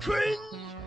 Cringe.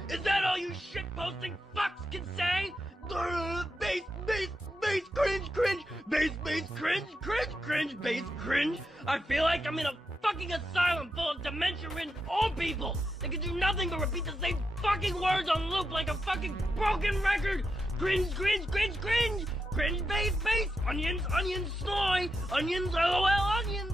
Is that all you shitposting fucks can say? Duh, base, base, base, cringe, cringe, base, base, cringe, cringe, cringe, base, cringe. I feel like I'm in a fucking asylum full of dementia-ridden old people that can do nothing but repeat the same fucking words on loop like a fucking broken record. Cringe, cringe, cringe, cringe, cringe, base, base, onions, onions, snoy, onions, lol, onions,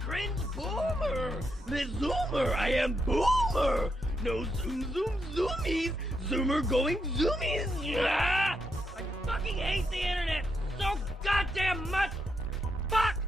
cringe, boomer, the zoomer, I am boomer. No zoom, zoom, zoomies, zoomer going zoomies. Ah! I fucking hate the internet so goddamn much. Fuck,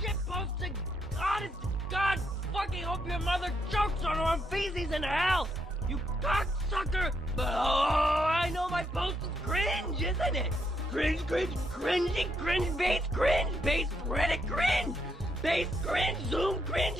shitposting, honest to God, fucking hope your mother chokes on her own feces in hell! You cocksucker! But oh, I know my post is cringe, isn't it? Cringe, cringe, cringy, cringe, base, cringe, base, Reddit, cringe, base, cringe, Zoom, cringe.